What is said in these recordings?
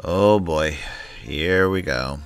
Oh boy, here we go.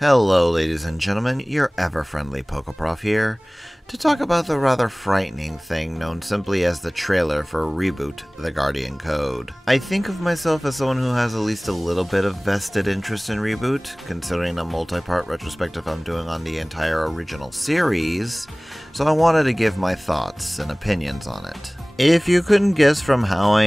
Hello, ladies and gentlemen, your ever friendly Pokeprof here to talk about the rather frightening thing known simply as the trailer for Reboot The Guardian Code. I think of myself as someone who has at least a little bit of vested interest in Reboot, considering the multi part retrospective I'm doing on the entire original series, so I wanted to give my thoughts and opinions on it. If you couldn't guess from how I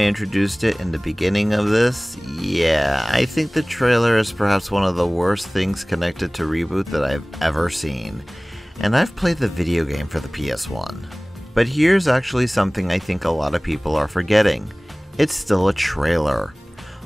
introduced it in the beginning of this, yeah, I think the trailer is perhaps one of the worst things connected to Reboot that I've ever seen and I've played the video game for the PS1. But here's actually something I think a lot of people are forgetting. It's still a trailer.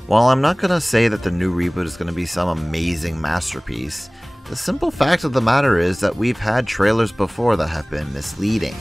While I'm not going to say that the new reboot is going to be some amazing masterpiece, the simple fact of the matter is that we've had trailers before that have been misleading.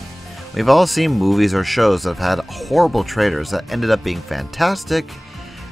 We've all seen movies or shows that have had horrible trailers that ended up being fantastic,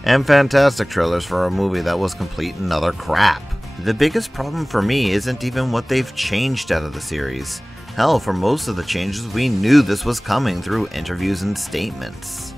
and fantastic trailers for a movie that was complete and utter crap. The biggest problem for me isn't even what they've changed out of the series. Hell, for most of the changes, we knew this was coming through interviews and statements.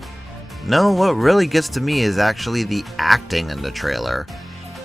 No, what really gets to me is actually the acting in the trailer.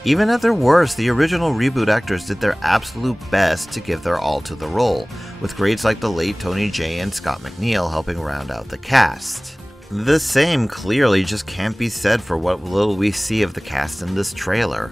Even at their worst, the original reboot actors did their absolute best to give their all to the role, with greats like the late Tony Jay and Scott McNeil helping round out the cast. The same clearly just can't be said for what little we see of the cast in this trailer.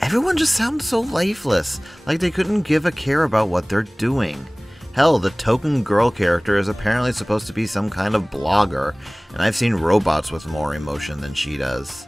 Everyone just sounds so lifeless, like they couldn't give a care about what they're doing. Hell, the token girl character is apparently supposed to be some kind of blogger, and I've seen robots with more emotion than she does.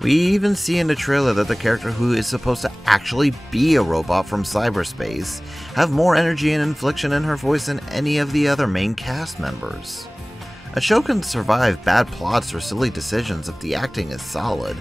We even see in the trailer that the character who is supposed to actually be a robot from cyberspace have more energy and inflection in her voice than any of the other main cast members. A show can survive bad plots or silly decisions if the acting is solid,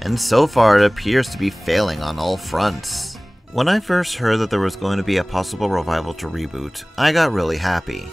and so far it appears to be failing on all fronts. When I first heard that there was going to be a possible revival to Reboot, I got really happy.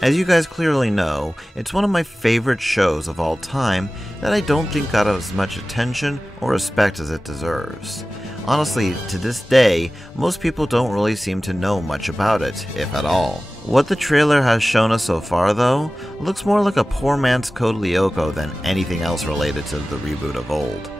As you guys clearly know, it's one of my favorite shows of all time that I don't think got as much attention or respect as it deserves. Honestly, to this day, most people don't really seem to know much about it, if at all. What the trailer has shown us so far, though, looks more like a poor man's Code Lyoko than anything else related to the reboot of old.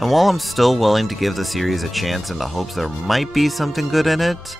And while I'm still willing to give the series a chance in the hopes there might be something good in it,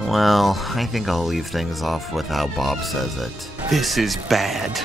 well, I think I'll leave things off with how Bob says it. This is bad.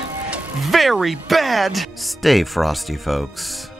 Very bad! Stay frosty, folks.